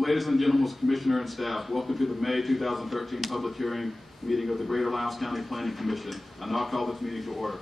Ladies and gentlemen, Commissioner and staff, welcome to the May 2013 public hearing meeting of the Greater Lowndes County Planning Commission. I now call this meeting to order.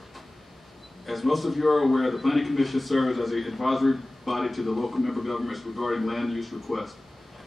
As most of you are aware, the Planning Commission serves as an advisory body to the local member governments regarding land use requests.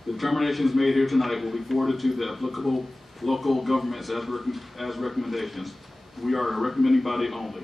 The determinations made here tonight will be forwarded to the applicable local governments as, rec- as recommendations. We are a recommending body only.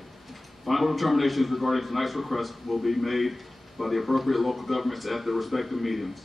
Final determinations regarding tonight's request will be made by the appropriate local governments at their respective meetings.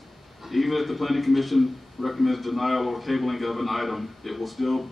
Even if the planning commission recommends denial or tabling of an item, it will still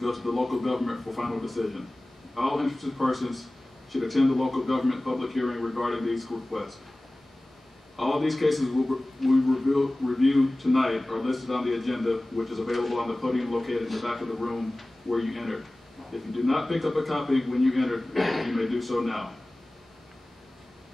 go to the local government for final decision. All interested persons should attend the local government public hearing regarding these requests. All these cases we review, review tonight are listed on the agenda, which is available on the podium located in the back of the room where you entered. If you do not pick up a copy when you entered, you may do so now.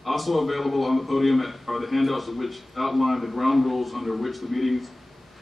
Also available on the podium are the handouts which outline the ground rules under which the meetings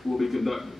will be conducted.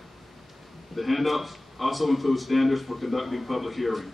The handouts also include standards for conducting public hearing.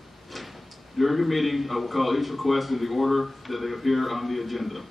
During the meeting, I will call each request in the order that they appear on the agenda.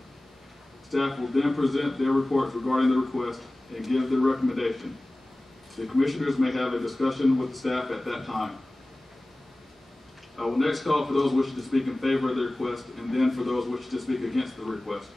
Staff will then present their reports regarding the request and give their recommendation. The commissioners may have a discussion with the staff at that time. I will next call for those wishing to speak in favor of the request and then for those wishing to speak against the request.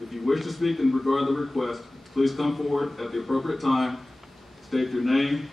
If you wish to speak in regard to the request, please come forward at the appropriate time, state your name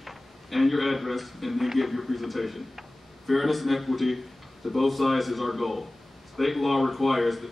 and your address, and then give your presentation. Fairness and equity to both sides is our goal. State law requires that,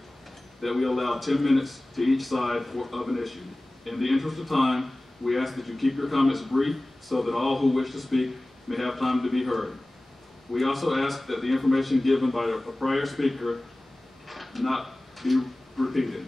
that we allow 10 minutes to each side for, of an issue. In the interest of time, we ask that you keep your comments brief so that all who wish to speak may have time to be heard. We also ask that the information given by a prior speaker not be repeated.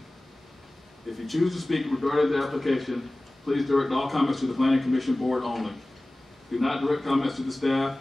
If you choose to speak regarding the application, please direct all comments to the Planning Commission Board only. Do not direct comments to the staff,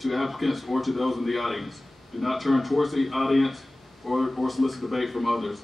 to applicants, or to those in the audience. Do not turn towards the audience or, or solicit debate from others.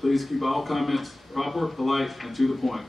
Please keep all comments proper, polite, and to the point.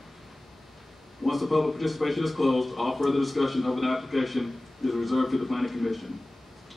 Once the public participation is closed, all further discussion of an application is reserved to the planning commission.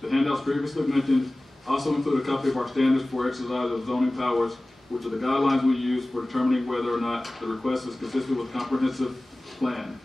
The handouts previously mentioned also include a copy of our standards for exercise of zoning powers, which are the guidelines we use for determining whether or not the request is consistent with comprehensive plan.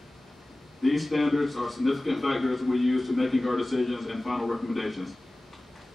These standards are significant factors we use to making our decisions and final recommendations.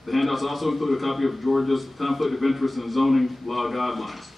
The handouts also include a copy of Georgia's conflict of interest and zoning law guidelines.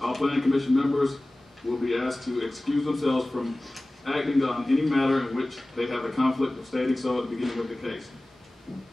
All planning commission members will be asked to excuse themselves from acting on any matter in which they have a conflict of stating so at the beginning of the case.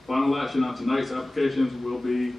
Final action on tonight's applications will be,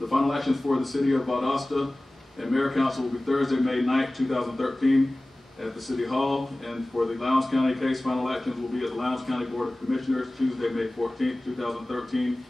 the final actions for the city of Valdosta and mayor council will be Thursday, May 9th, 2013 at the city hall. And for the Lowndes County case, final actions will be at the Lowndes County Board of Commissioners Tuesday, May 14th, 2013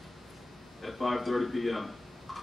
at 5:30 PM.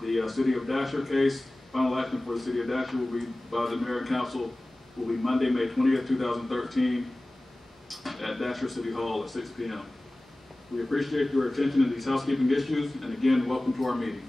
The uh, city of Dasher case, final action for the city of Dasher will be by the mayor and council will be Monday, May 20th, 2013 at Dasher City Hall at 6 PM. We appreciate your attention in these housekeeping issues, and again, welcome to our meeting.